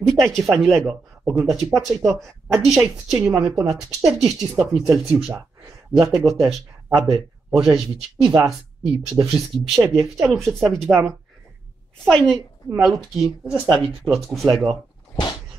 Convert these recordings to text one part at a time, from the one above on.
Witajcie fani Lego. Oglądacie Patrzę i to, a dzisiaj w cieniu mamy ponad 40 stopni Celsjusza. Dlatego też, aby orzeźwić i Was, i przede wszystkim siebie, chciałbym przedstawić Wam fajny, malutki zestawik klocków Lego.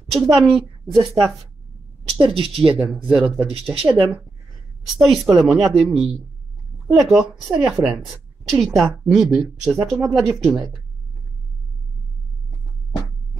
Przed Wami zestaw 41027, stoisko lemoniady Mi. Lego seria Friends, czyli ta niby przeznaczona dla dziewczynek.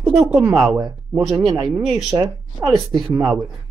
Pudełko małe, może nie najmniejsze, ale z tych małych.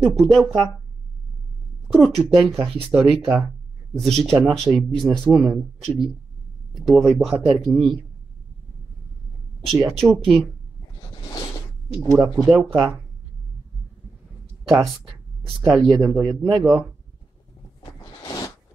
Tył pudełka króciuteńka historyjka z życia naszej bizneswoman, czyli tytułowej bohaterki Mi. Przyjaciółki, góra pudełka, kask w skali 1 do 1,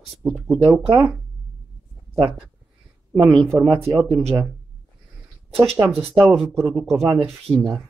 spód pudełka. Tak, mamy informację o tym, że coś tam zostało wyprodukowane w Chinach.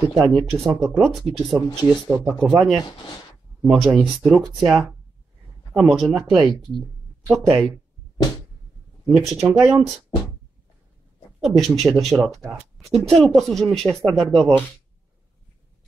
Pytanie, czy są to klocki, czy, są, czy jest to opakowanie, może instrukcja, a może naklejki. Ok. Nie przeciągając, dobierzmy się do środka. W tym celu posłużymy się standardowo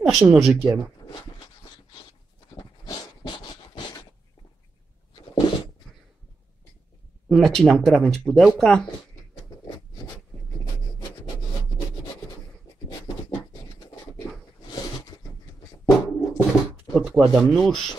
naszym nożykiem. Nacinam krawędź pudełka. Odkładam nóż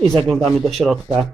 i zaglądamy do środka.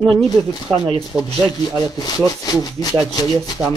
No niby wypchane jest po brzegi, ale tych klocków widać, że jest tam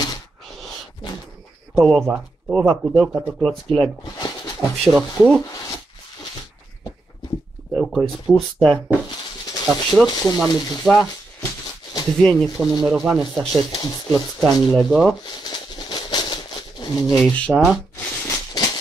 połowa. Połowa pudełka to klocki Lego. A w środku pudełko jest puste, a w środku mamy dwa, dwie nieponumerowane saszetki z klockami Lego. Mniejsza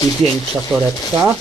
i większa torebka.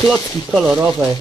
Klocki kolorowe,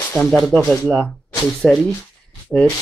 standardowe dla tej serii.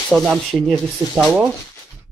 Co nam się nie wysypało?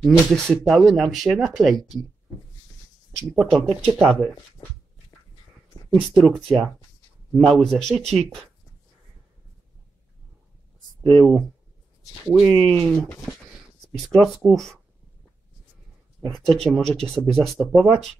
Nie wysypały nam się naklejki. Czyli początek ciekawy. Instrukcja. Mały zeszycik. Z tyłu win. Spis klocków. Jak chcecie, możecie sobie zastopować.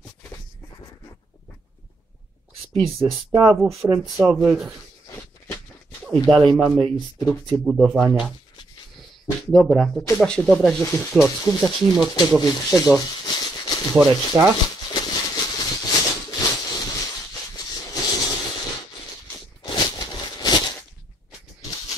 Spis zestawów ręcowych. I dalej mamy instrukcję budowania. Dobra, to trzeba się dobrać do tych klocków. Zacznijmy od tego większego woreczka.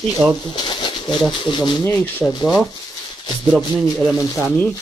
I od teraz tego mniejszego z drobnymi elementami.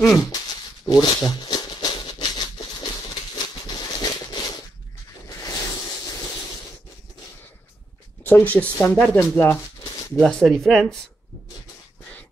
Mm, kurczę. Co już jest standardem dla, dla serii Friends,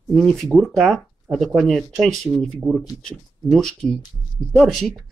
minifigurka, a dokładnie części minifigurki, czyli nóżki i torsik,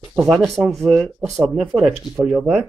pakowane są w osobne woreczki foliowe.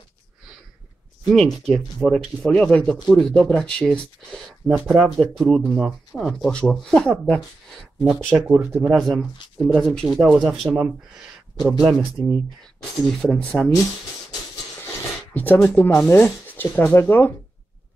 Miękkie woreczki foliowe, do których dobrać się jest naprawdę trudno. A, poszło. na, na przekór tym razem, tym razem się udało. Zawsze mam problemy z tymi, z tymi friendsami. I co my tu mamy ciekawego?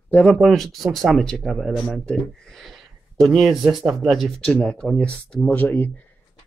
To ja wam powiem, że to są same ciekawe elementy. To nie jest zestaw dla dziewczynek. On jest może i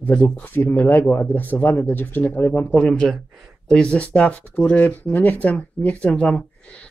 według firmy Lego adresowany do dziewczynek, ale wam powiem, że to jest zestaw, który, no nie chcę, nie chcę wam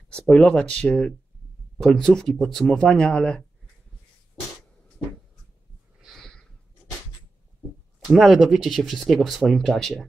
spoilować końcówki, podsumowania, ale no ale dowiecie się wszystkiego w swoim czasie.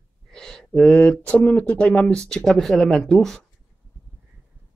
Co my tutaj mamy z ciekawych elementów?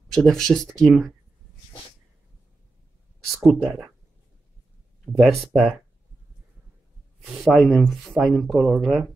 Przede wszystkim skuter, wespę w fajnym, w fajnym kolorze.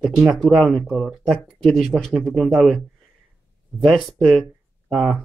Taki naturalny kolor. Tak kiedyś właśnie wyglądały wespy, a,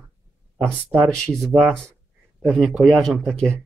a starsi z Was pewnie kojarzą takie,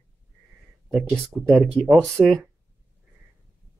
takie skuterki osy.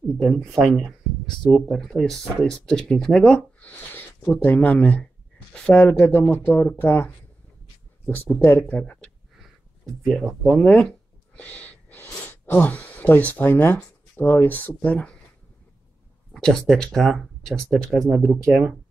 I ten fajnie, super. To jest, to jest coś pięknego. Tutaj mamy felgę do motorka, do skuterka raczej. Dwie opony. O, to jest fajne. To jest super. Ciasteczka. Ciasteczka z nadrukiem.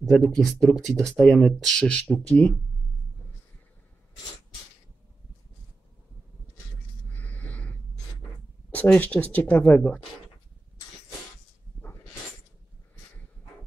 Według instrukcji dostajemy trzy sztuki. Co jeszcze jest ciekawego?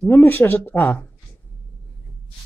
No myślę, że. A.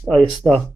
To jest to.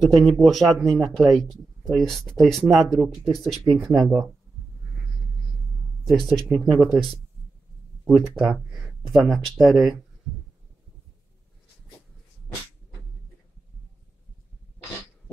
Tutaj nie było żadnej naklejki. To jest, to jest nadruk i to jest coś pięknego. To jest coś pięknego, to jest płytka 2 na 4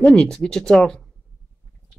No nic, wiecie co?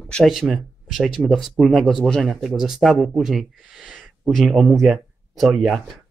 Przejdźmy, przejdźmy do wspólnego złożenia tego zestawu. Później, później omówię co i jak.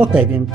Ok, więc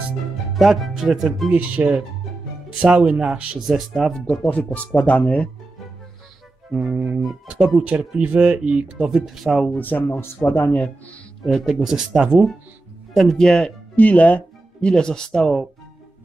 tak prezentuje się cały nasz zestaw, gotowy, poskładany. Mm, kto był cierpliwy i kto wytrwał ze mną składanie e, tego zestawu, ten wie, ile, ile zostało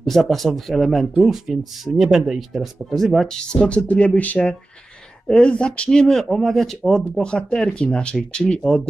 zapasowych elementów, więc nie będę ich teraz pokazywać. Skoncentrujemy się, e, zaczniemy omawiać od bohaterki naszej, czyli od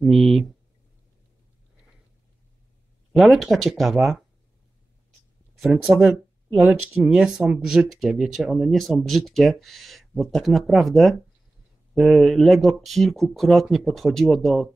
mi Laleczka ciekawa. Fręcowe laleczki nie są brzydkie, wiecie, one nie są brzydkie, bo tak naprawdę y, Lego kilkukrotnie podchodziło do,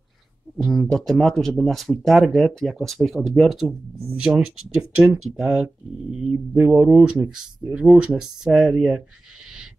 mm, do tematu, żeby na swój target, jako swoich odbiorców, wziąć dziewczynki, tak? I było różnych, różne serie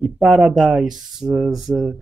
i Paradise z, z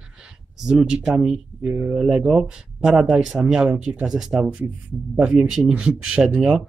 ludzikami y, Lego. Paradise'a miałem kilka zestawów i bawiłem się nimi przednio.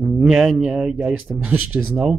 Nie, nie, ja jestem mężczyzną,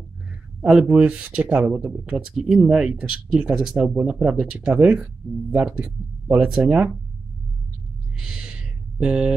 ale były ciekawe, bo to były klocki inne i też kilka zestawów było naprawdę ciekawych, wartych polecenia.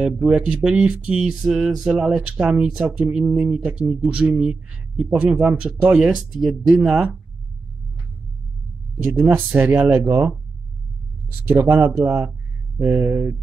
Y, były jakieś beliwki z, z laleczkami całkiem innymi, takimi dużymi i powiem wam, że to jest jedyna jedyna seria Lego, skierowana dla y,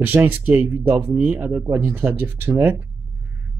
żeńskiej widowni, a dokładnie dla dziewczynek,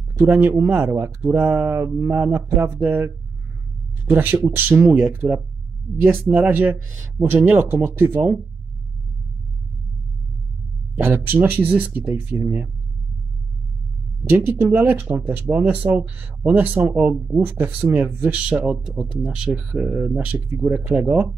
która nie umarła, która ma naprawdę, która się utrzymuje, która jest na razie może nie lokomotywą, ale przynosi zyski tej firmie. Dzięki tym laleczkom też, bo one są, one są o główkę w sumie wyższe od, od naszych, y, naszych figurek Lego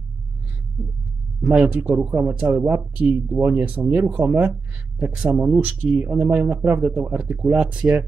mają tylko ruchome całe łapki, dłonie są nieruchome, tak samo nóżki, one mają naprawdę tą artykulację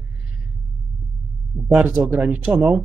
bardzo ograniczoną,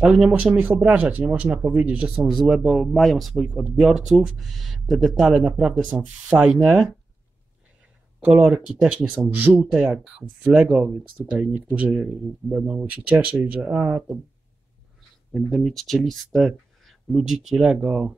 ale nie możemy ich obrażać, nie można powiedzieć, że są złe, bo mają swoich odbiorców, te detale naprawdę są fajne, kolorki też nie są żółte jak w Lego, więc tutaj niektórzy będą się cieszyć, że a, to Będę mieć cieliste ludziki Lego.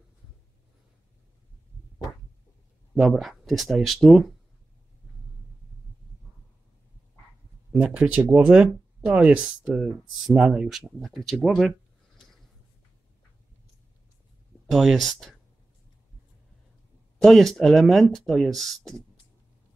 Dobra, ty stajesz tu. Nakrycie głowy. To jest e, znane już nakrycie głowy. To jest to jest element, to jest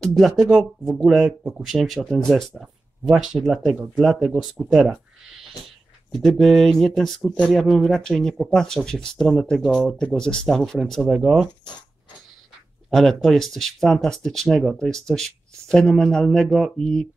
dlatego w ogóle pokusiłem się o ten zestaw. Właśnie dlatego, dla tego skutera. Gdyby nie ten skuter, ja bym raczej nie popatrzał się w stronę tego, tego zestawu francowego, ale to jest coś fantastycznego, to jest coś fenomenalnego i,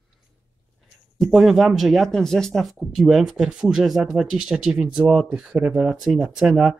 i powiem Wam, że ja ten zestaw kupiłem w Carrefourze za 29 zł, rewelacyjna cena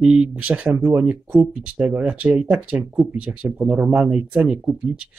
i grzechem było nie kupić tego. Raczej ja i tak chciałem kupić, ja chciałem po normalnej cenie kupić,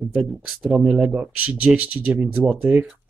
według strony Lego 39 zł.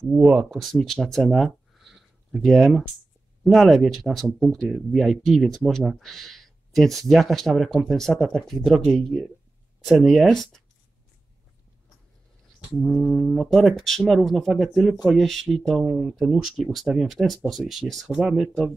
Ło, kosmiczna cena, wiem. No ale wiecie, tam są punkty VIP, więc można, więc jakaś tam rekompensata takiej drogiej ceny jest. Mm, motorek trzyma równowagę tylko jeśli tą, te nóżki ustawimy w ten sposób. Jeśli je schowamy, to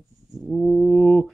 uu,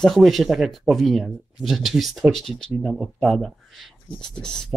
zachowuje się tak, jak powinien w rzeczywistości, czyli nam odpada. To jest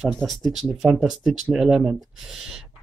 fantastyczny, fantastyczny element.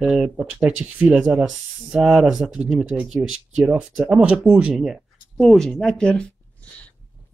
E, poczekajcie chwilę, zaraz, zaraz zatrudnimy tu jakiegoś kierowcę, a może później, nie, później. Najpierw,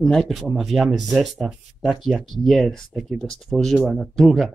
najpierw omawiamy zestaw taki, jaki jest, takiego stworzyła natura.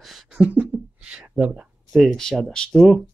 Dobra, ty siadasz tu.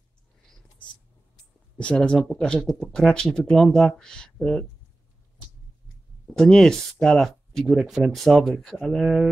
Zaraz wam pokażę, jak to pokracznie wygląda. E, to nie jest skala figurek fręcowych, ale,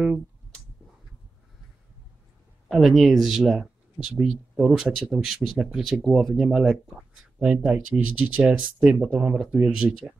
ale nie jest źle. Żeby poruszać się, to musisz mieć nakrycie głowy, nie ma lekko. Pamiętajcie, jeździcie z tym, bo to wam ratuje życie.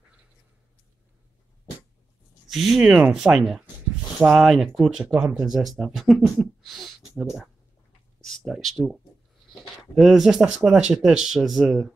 Fajnie, fajnie, kurczę, kocham ten zestaw. Dobra, stajesz tu. E, zestaw składa się też z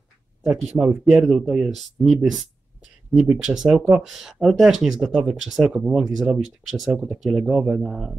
takich małych pierdół, to jest niby, niby krzesełko, ale też nie jest gotowe krzesełko, bo mogli zrobić to krzesełko takie legowe na,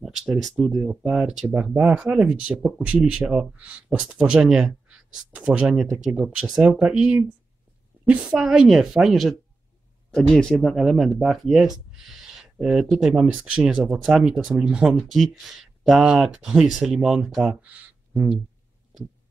na cztery study, oparcie, bach, bach, ale widzicie, pokusili się o, o stworzenie, stworzenie takiego krzesełka i, i fajnie, fajnie, że to nie jest jeden element, bach jest. E, tutaj mamy skrzynię z owocami, to są limonki. Tak, to jest limonka. Hmm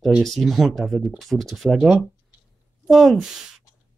to jest limonka według twórców Lego. No,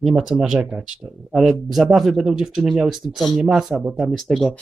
nie ma co narzekać. Ale zabawy będą dziewczyny miały z tym co mnie masa, bo tam jest tego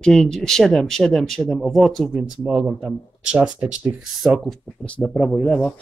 5, 7, 7, 7 owoców, więc mogą tam trzaskać tych soków po prostu na prawo i lewo.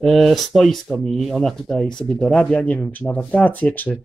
E, stoisko mi ona tutaj sobie dorabia, nie wiem czy na wakacje, czy,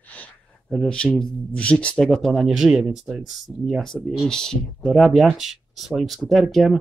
czy żyć z tego to ona nie żyje, więc to jest ja sobie jeździ dorabiać swoim skuterkiem.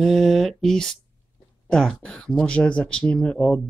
E, I tak, może zacznijmy od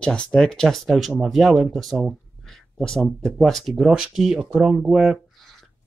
ciastek. Ciastka już omawiałem, to są, to są te płaskie groszki okrągłe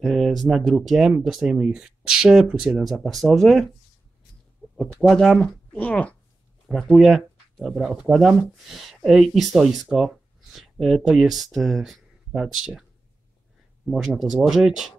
y, z nadrukiem. Dostajemy ich trzy plus jeden zapasowy. Odkładam. Ratuję. Dobra, odkładam. I stoisko. Y, to jest, y, patrzcie, można to złożyć.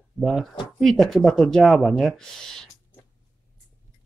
I tak chyba to działa, nie?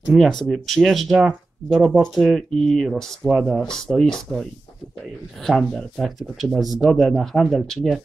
Ja sobie przyjeżdża, do roboty i rozkłada stoisko i tutaj handel, tak? Tylko trzeba zgodę na handel, czy nie,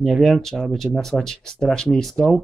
nie wiem, trzeba będzie nasłać straż miejską.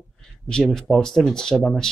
Żyjemy w Polsce, więc trzeba nas,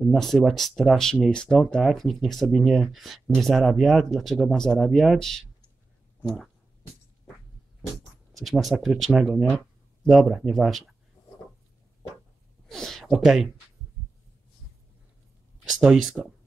nasyłać straż miejską, tak? Nikt niech sobie nie, nie zarabia. Dlaczego ma zarabiać? No. Coś masakrycznego, nie? Dobra, nieważne. Ok. Stoisko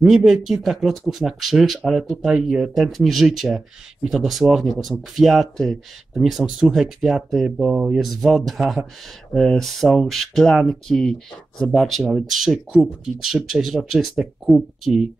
niby kilka klocków na krzyż, ale tutaj e, tętni życie. I to dosłownie, bo są kwiaty, to nie są suche kwiaty, bo jest woda, e, są szklanki, zobaczcie, mamy trzy kubki, trzy przeźroczyste kubki,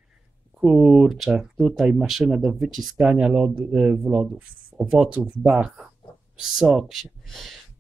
kurczę, tutaj maszyna do wyciskania lod, e, lodów, owoców, bach, sok się,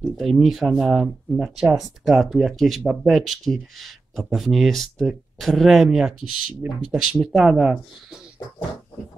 tutaj micha na, na ciastka, tu jakieś babeczki, to pewnie jest krem jakiś, bita śmietana.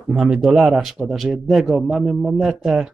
Mamy dolara, szkoda, że jednego. Mamy monetę.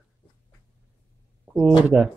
Kurde.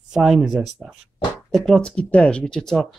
Fajny zestaw. Te klocki też, wiecie co?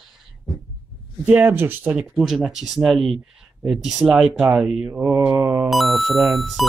Wiem, że już co niektórzy nacisnęli e, dislike'a i o, Francy,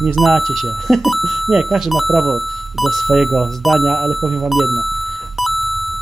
nie znacie się. nie, każdy ma prawo do swojego zdania, ale powiem wam jedno.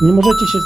Nie możecie się.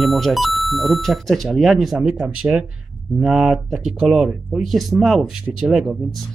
Nie możecie. No, róbcie jak chcecie, ale ja nie zamykam się na takie kolory, bo ich jest mało w świecie Lego, więc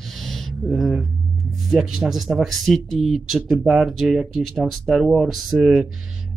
yy, w jakichś tam zestawach City, czy tym bardziej jakieś tam Star Warsy,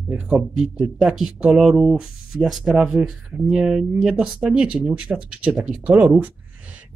yy, Hobbity, takich kolorów jaskrawych nie, nie dostaniecie, nie uświadczycie takich kolorów,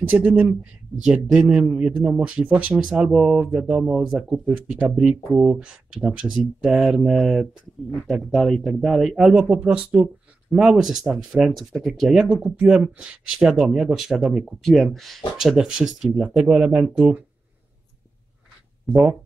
więc jedynym, jedynym, jedyną możliwością jest albo, wiadomo, zakupy w Pikabriku, czy tam przez internet i tak dalej, i tak dalej, albo po prostu małe zestawy Franców, tak jak ja. Ja go kupiłem świadomie, ja go świadomie kupiłem przede wszystkim dla tego elementu, bo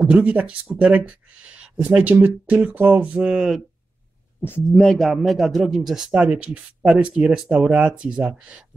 drugi taki skuterek znajdziemy tylko w, w mega, mega drogim zestawie, czyli w paryskiej restauracji za,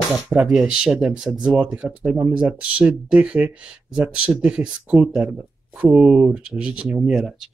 za prawie 700 zł, a tutaj mamy za trzy dychy, za trzy dychy skuter. No, kurczę, żyć nie umierać.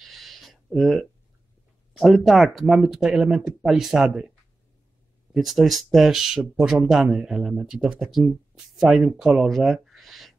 Y, ale tak, mamy tutaj elementy palisady, więc to jest też pożądany element i to w takim fajnym kolorze.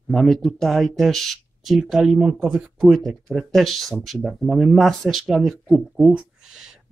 Mamy tutaj też kilka limonkowych płytek, które też są przydatne. Mamy masę szklanych kubków.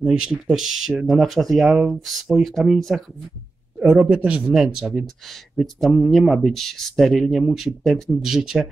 No jeśli ktoś, no na przykład ja w swoich kamienicach robię też wnętrza, więc, więc tam nie ma być sterylnie, musi tętnić życie.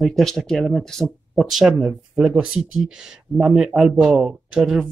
No i też takie elementy są potrzebne. W Lego City mamy albo, czerw...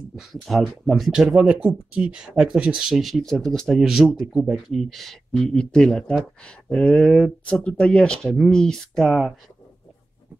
albo mamy czerwone kubki, a jak ktoś jest szczęśliwcem, to dostanie żółty kubek i, i, i tyle, tak? Yy, co tutaj jeszcze? Miska.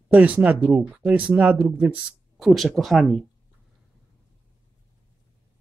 To jest nadruk. To jest nadruk, więc kurczę, kochani.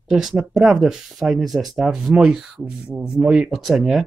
To jest naprawdę fajny zestaw w, moich, w, w mojej ocenie.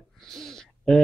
Yy,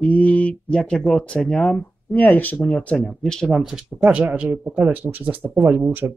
I jak ja go oceniam? Nie, jeszcze go nie oceniam. Jeszcze Wam coś pokażę, a żeby pokazać, to muszę zastopować, bo muszę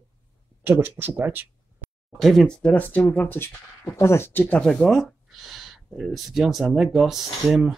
czegoś poszukać. Ok, więc teraz chciałbym Wam coś pokazać ciekawego, y, związanego z tym,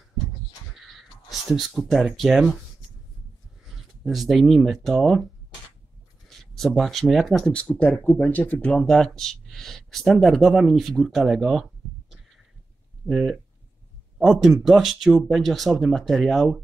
z tym skuterkiem. Zdejmijmy to. Zobaczmy, jak na tym skuterku będzie wyglądać standardowa minifigurka Lego. Y, o tym gościu będzie osobny materiał.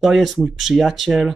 To jest mój przyjaciel,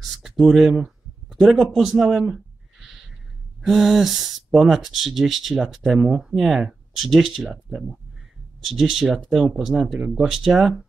z którym, którego poznałem e, ponad 30 lat temu. Nie, 30 lat temu. 30 lat temu poznałem tego gościa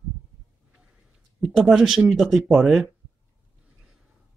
i towarzyszy mi do tej pory.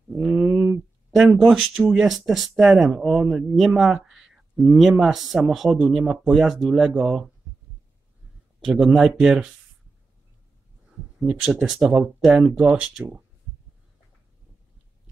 Mm, ten gościu jest testerem. On nie ma, nie ma samochodu, nie ma pojazdu Lego, którego najpierw nie przetestował ten gościu.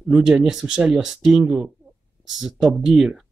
Ludzie nie słyszeli o Stingu z Top Gear.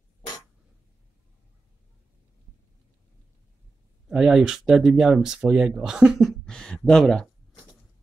A ja już wtedy miałem swojego. Dobra.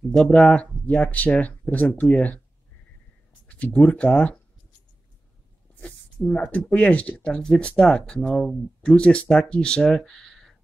Dobra, jak się prezentuje figurka na tym pojeździe. Tak, więc tak, no, plus jest taki, że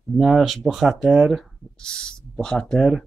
nasz bohater, bohater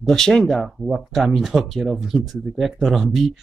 dosięga łapkami do kierownicy, tylko jak to robi,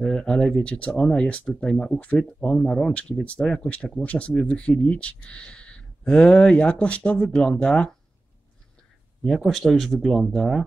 e, ale wiecie co, ona jest tutaj, ma uchwyt, on ma rączki, więc to jakoś tak można sobie wychylić. E, jakoś to wygląda, jakoś to już wygląda,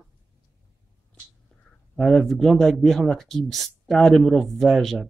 ale wygląda jakby jechał na takim starym rowerze.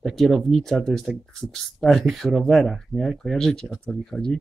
Ta kierownica to jest tak w starych rowerach, nie? Kojarzycie o co mi chodzi?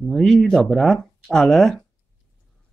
No i dobra, ale,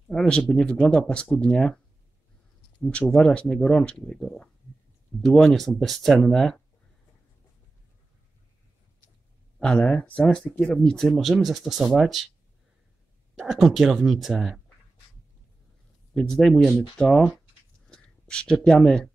ale żeby nie wyglądał paskudnie, muszę uważać na jego rączki. Jego dłonie są bezcenne. Ale zamiast tej kierownicy możemy zastosować taką kierownicę. Więc zdejmujemy to, przyczepiamy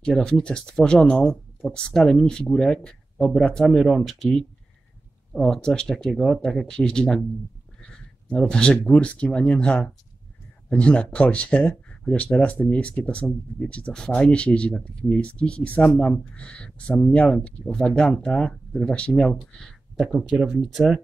kierownicę stworzoną pod skalę minifigurek, obracamy rączki o, coś takiego, tak jak się jeździ na, na rowerze górskim, a nie na, a nie na kozie. Chociaż teraz te miejskie to są, wiecie co, fajnie się jeździ na tych miejskich i sam mam, sam miałem takiego waganta, który właśnie miał taką kierownicę.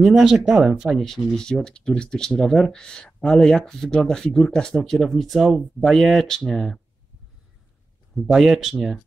Nie narzekałem, fajnie się nie jeździło, taki turystyczny rower, ale jak wygląda figurka z tą kierownicą? Bajecznie. Bajecznie.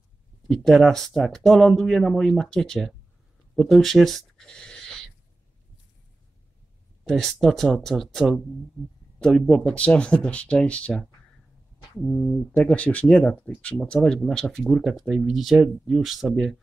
I teraz tak, to ląduje na mojej makiecie, bo to już jest to jest to, co, co, co to było potrzebne do szczęścia. Mm, tego się już nie da tutaj przymocować, bo nasza figurka tutaj widzicie już sobie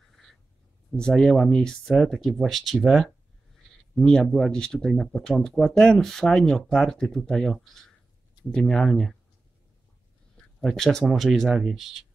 zajęła miejsce takie właściwe. Mija była gdzieś tutaj na początku, a ten fajnie oparty tutaj o genialnie. Ale krzesło może jej zawieść.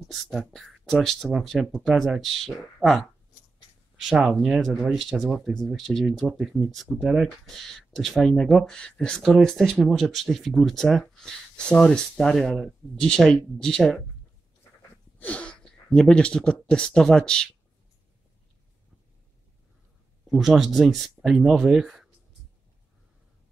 Więc tak, coś, co wam chciałem pokazać. A, szał, nie? Za 20 zł, za 29 zł mieć skuterek, coś fajnego. Skoro jesteśmy może przy tej figurce, sorry stary, ale dzisiaj, dzisiaj nie będziesz tylko testować urządzeń spalinowych,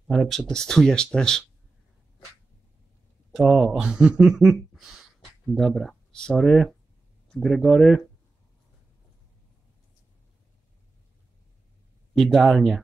Ale przetestujesz też to. Dobra, sorry, Gregory. Idealnie.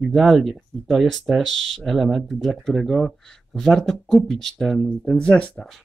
Idealnie. I to jest też element, dla którego warto kupić ten, ten zestaw.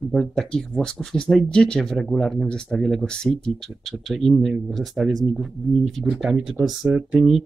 Bo takich włosków nie znajdziecie w regularnym zestawie Lego City czy, czy, czy innym zestawie z minifigurkami, tylko z tymi,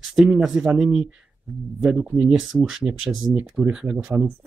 z tymi nazywanymi według mnie niesłusznie przez niektórych Lego fanów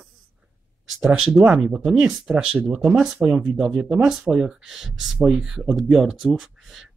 straszydłami, bo to nie jest straszydło, to ma swoją widownię, to ma swoich, swoich odbiorców.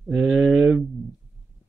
Yy,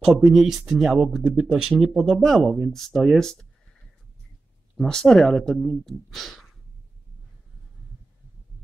to by nie istniało, gdyby to się nie podobało, więc to jest. No sorry, ale to.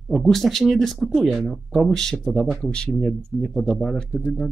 O gustach się nie dyskutuje. No, komuś się podoba, komuś się nie, nie podoba, ale wtedy no,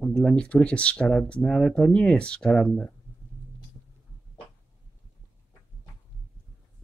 dla niektórych jest szkaradne, ale to nie jest szkaradne.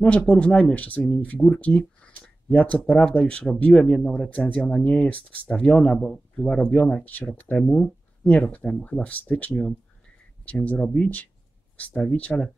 Może porównajmy jeszcze sobie minifigurki. Ja co prawda już robiłem jedną recenzję, ona nie jest wstawiona, bo była robiona jakiś rok temu nie rok temu, chyba w styczniu ją chciałem zrobić, wstawić, ale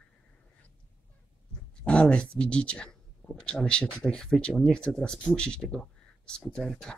ale widzicie, kurczę, ale się tutaj chwyci. On nie chce teraz puścić tego skuterka.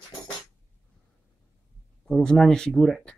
Porównanie figurek.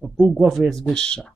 O pół głowy jest wyższa.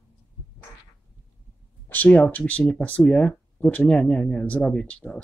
Szyja oczywiście nie pasuje. Kurczę, nie, nie, nie, zrobię ci to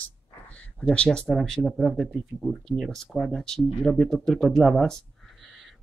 chociaż ja staram się naprawdę tej figurki nie rozkładać i robię to tylko dla Was,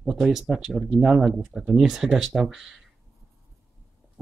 bo to jest, patrzcie, oryginalna główka, to nie jest jakaś tam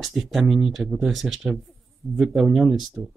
z tych kamieniczek, bo to jest jeszcze wypełniony stół,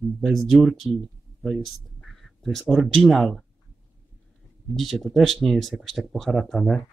bez dziurki, to jest, to jest oryginal. Widzicie, to też nie jest jakoś tak poharatane.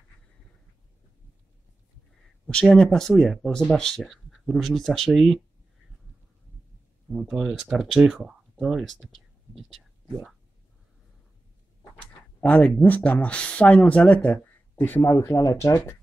Bo szyja nie pasuje, bo zobaczcie, różnica szyi, no to jest karczycho, to jest takie Widzicie? Ale główka ma fajną zaletę tych małych laleczek,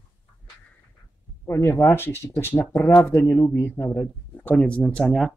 ponieważ jeśli ktoś naprawdę nie lubi, dobra, koniec znęcania.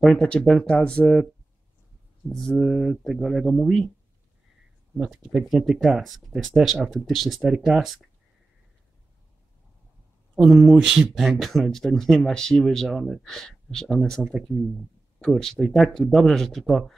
Pamiętacie Benka z, z tego Lego mówi? No taki pęknięty kask. To jest też autentyczny stary kask. On musi pęknąć. To nie ma siły, że one, że one są takim kurczę, to i tak dobrze, że tylko,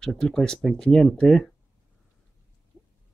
że tylko jest pęknięty,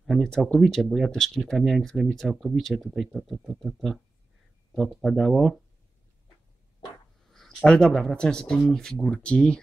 a nie całkowicie, bo ja też kilka miałem, które mi całkowicie tutaj to, to, to, to, to, to odpadało. Ale dobra, wracając do tej figurki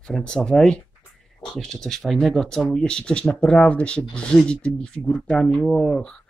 francowej. Jeszcze coś fajnego, co jeśli ktoś naprawdę się brzydzi tymi figurkami, och,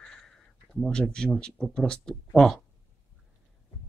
to może wziąć po prostu, o,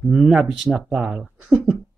nabić na pal.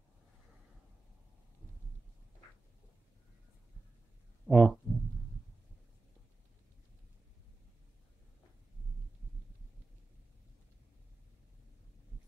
O.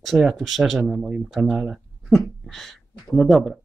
Co ja tu szerzę na moim kanale? No dobra.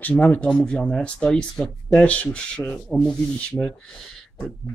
Czyli mamy to omówione. Stoisko też już e, omówiliśmy.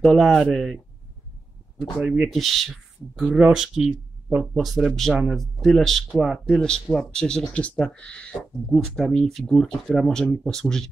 Dolary, tutaj jakieś groszki posrebrzane, tyle szkła, tyle szkła, przeźroczysta główka minifigurki, która może mi posłużyć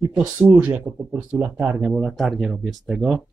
i posłuży jako po prostu latarnia, bo latarnię robię z tego.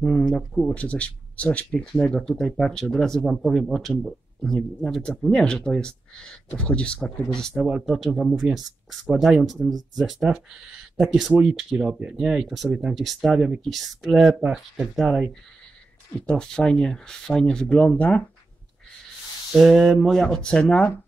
Hmm, no kurczę, coś, coś pięknego. Tutaj patrzcie, od razu wam powiem o czym, bo nie, nawet zapomniałem, że to jest, to wchodzi w skład tego zestawu, ale to o czym wam mówiłem, składając ten zestaw, takie słoiczki robię, nie? I to sobie tam gdzieś stawiam w jakichś sklepach i tak dalej i to fajnie, fajnie wygląda. Yy, moja ocena,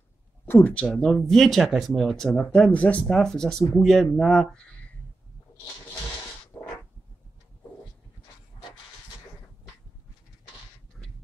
kurczę, no wiecie jaka jest moja ocena. Ten zestaw zasługuje na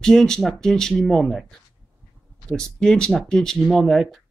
pięć na pięć limonek. To jest pięć na pięć limonek,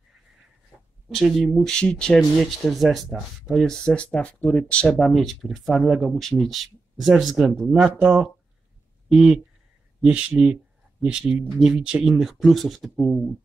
czyli musicie mieć ten zestaw. To jest zestaw, który trzeba mieć, który fan Lego musi mieć ze względu na to, i jeśli, jeśli nie widzicie innych plusów typu,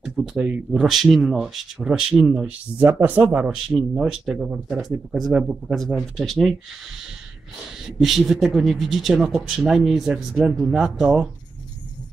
typu tutaj roślinność, roślinność, zapasowa roślinność, tego wam teraz nie pokazywałem, bo pokazywałem wcześniej. Jeśli wy tego nie widzicie, no to przynajmniej ze względu na to,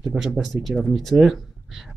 tylko że bez tej kierownicy,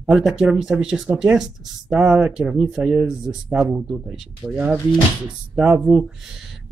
Ale ta kierownica, wiecie skąd jest? Ta kierownica jest z zestawu, tutaj się pojawi, z zestawu.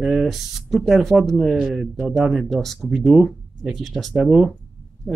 E, skuter wodny dodany do Scooby-Doo jakiś czas temu.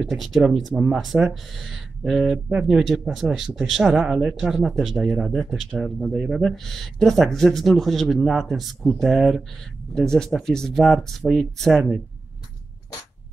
I takich kierownic mam masę. E, pewnie będzie pasować tutaj szara, ale czarna też daje radę, też czarna daje radę. I teraz tak, ze względu chociażby na ten skuter, ten zestaw jest wart swojej ceny.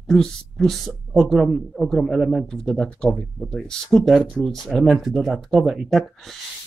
Plus, plus ogrom, ogrom elementów dodatkowych, bo to jest skuter plus elementy dodatkowe i tak,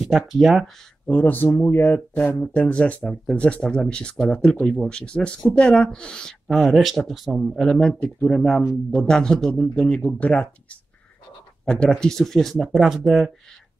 i tak ja rozumuję ten, ten zestaw. Ten zestaw dla mnie się składa tylko i wyłącznie ze skutera, a reszta to są elementy, które nam dodano do, do niego gratis. A gratisów jest naprawdę,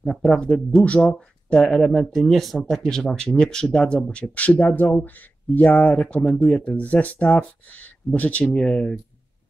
naprawdę dużo. Te elementy nie są takie, że Wam się nie przydadzą, bo się przydadzą. Ja rekomenduję ten zestaw. Możecie mnie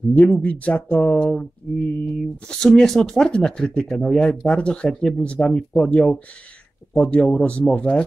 nie lubić za to i w sumie jestem otwarty na krytykę. No ja bardzo chętnie bym z Wami podjął, podjął rozmowę,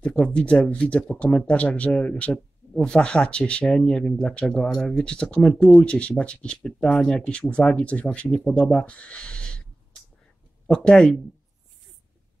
tylko widzę, widzę po komentarzach, że, że wahacie się, nie wiem dlaczego, ale wiecie co, komentujcie, jeśli macie jakieś pytania, jakieś uwagi, coś Wam się nie podoba. Okej, okay.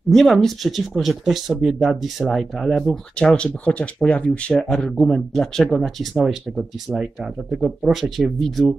Nie mam nic przeciwko, że ktoś sobie da dislike'a, ale ja bym chciał, żeby chociaż pojawił się argument, dlaczego nacisnąłeś tego dislike'a. Dlatego proszę Cię, widzu,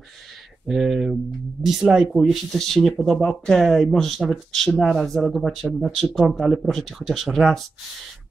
dislike'u, jeśli coś Ci się nie podoba, ok, możesz nawet trzy naraz zalogować się na trzy konta, ale proszę Cię chociaż raz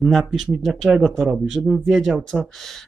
napisz mi, dlaczego to robisz, żebym wiedział, co,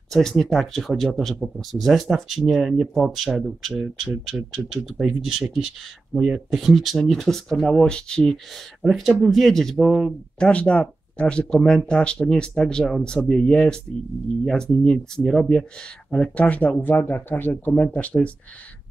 co jest nie tak, czy chodzi o to, że po prostu zestaw Ci nie, nie podszedł, czy, czy, czy, czy, czy tutaj widzisz jakieś moje techniczne niedoskonałości, ale chciałbym wiedzieć, bo każda każdy komentarz to nie jest tak, że on sobie jest i, i ja z nim nic nie robię, ale każda uwaga, każdy komentarz to jest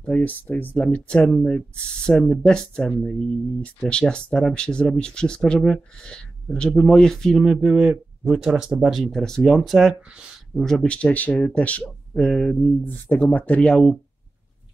to jest, to jest dla mnie cenny, cenny, bezcenny i też ja staram się zrobić wszystko, żeby, żeby moje filmy były, były coraz to bardziej interesujące, żebyście się też y, z tego materiału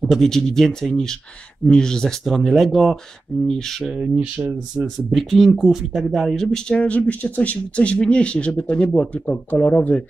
dowiedzieli więcej niż, niż ze strony Lego, niż, niż z, z bricklinków i tak dalej, żebyście, żebyście coś, coś wynieśli, żeby to nie było tylko kolorowy,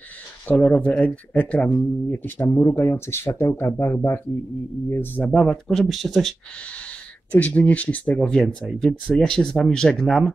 kolorowy ekran, jakieś tam mrugające światełka, bach, bach i, i jest zabawa, tylko żebyście coś, coś wynieśli z tego więcej. Więc ja się z Wami żegnam.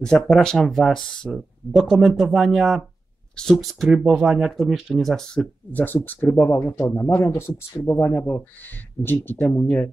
Zapraszam Was do komentowania, subskrybowania. Kto mnie jeszcze nie zasubskrybował, no to namawiam do subskrybowania, bo dzięki temu nie,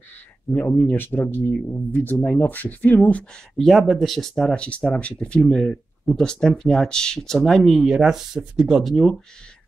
nie ominiesz drogi widzu najnowszych filmów. Ja będę się starać i staram się te filmy udostępniać co najmniej raz w tygodniu.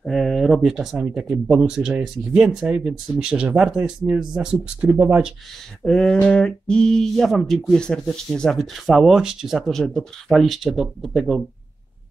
E, robię czasami takie bonusy, że jest ich więcej, więc myślę, że warto jest mnie zasubskrybować. E, I ja Wam dziękuję serdecznie za wytrwałość, za to, że dotrwaliście do, do tego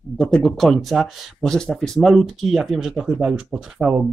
do tego końca, bo zestaw jest malutki. Ja wiem, że to chyba już potrwało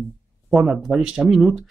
ponad 20 minut,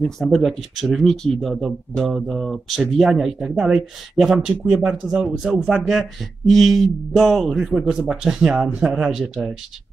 więc tam będą jakieś przerywniki do, do, do, do przewijania i tak dalej. Ja Wam dziękuję bardzo za, za uwagę i do rychłego zobaczenia. Na razie, cześć.